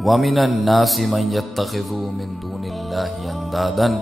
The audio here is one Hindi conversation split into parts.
वमिन नासी दूनिल्लाहि अंदादन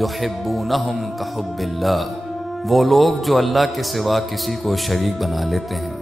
युहिब्बूनहुम कहब्बिल्लाह वो लोग जो अल्लाह के सिवा किसी को शरीक बना लेते हैं,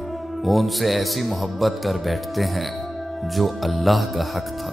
वो उनसे ऐसी मोहब्बत कर बैठते हैं जो अल्लाह का हक था।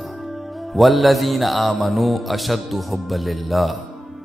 वल्लजीन आमनु अशद हब्बल्ला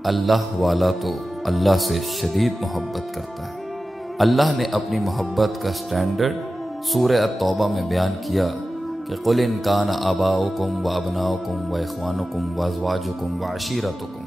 अल्लाह वाला तो अल्लाह से शदीद मोहब्बत करता है। अल्लाह ने अपनी मोहब्बत का स्टैंडर्ड सूर तौबा में बयान किया। कि कुल इनकान आबाओकुम व अबनाओकुम व इखवानुकुम व अजवाजुकुम व अशीरतुकुम।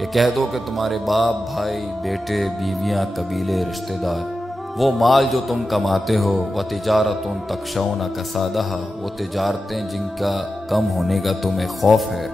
ये कह दो कि तुम्हारे बाप, भाई, बेटे, बीवियाँ, कबीले, रिश्तेदार, वो माल जो तुम कमाते हो, व तिजारत तकशौना कसादा वो तजारतें जिनका कम होने का तुम्हें खौफ है,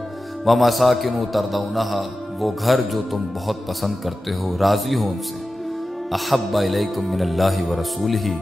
व मसाकिन तरदौना वो घर जो तुम बहुत पसंद करते हो, राज़ी हो उनसे। अहब्बा मिनल्ला व रसूल ही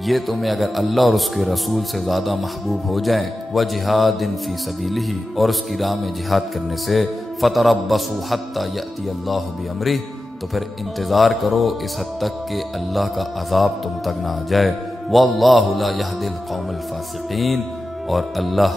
ये तुम्हें अगर अल्लाह और उसके रसूल से ज़्यादा महबूब हो जाए, वह जिहाद इन फ़ी सबील ही और उसकी राह में जिहाद करने से फ़तरबसु हत्ता यती अल्लाह अमरी तो फिर इंतज़ार करो इस हद तक कि अल्लाह का अजाब तुम तक ना आ जाए। वल्लादिल कौमल फासिकीन, और अल्लाह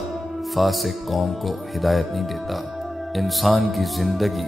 फासिक कौम को हिदायत नहीं देता। इंसान की ज़िंदगी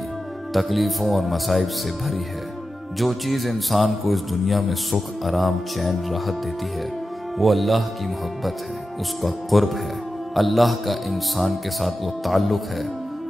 तकलीफ़ों और मसाइब से भरी है। जो चीज़ इंसान को इस दुनिया में सुख, आराम, चैन, राहत देती है, वो अल्लाह की मोहब्बत है, उसका कुर्ब है। अल्लाह का इंसान के साथ वो ताल्लुक है,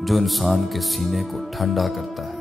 जो इंसान के सीने को ठंडा करता है।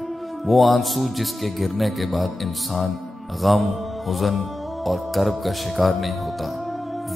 वो आँसू जिसके गिरने के बाद इंसान गम, हुजन और कर्ब का शिकार नहीं होता।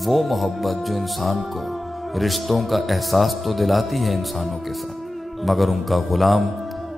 वो मोहब्बत जो इंसान को रिश्तों का एहसास तो दिलाती है इंसानों के साथ, मगर उनका गुलाम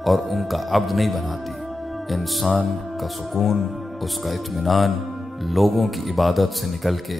और उनका अब्द नहीं बनाती। इंसान का सुकून, उसका इत्मीनान, लोगों की इबादत से निकल के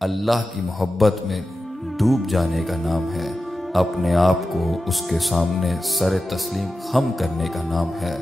अल्लाह की मोहब्बत में डूब जाने का नाम है। अपने आप को उसके सामने सर तस्लीम हम करने का नाम है।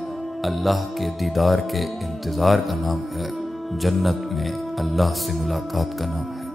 अल्लाह के दीदार के इंतज़ार का नाम है। जन्नत में अल्लाह से मुलाकात का नाम है।